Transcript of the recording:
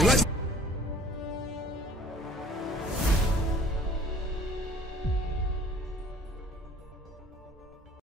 Let's.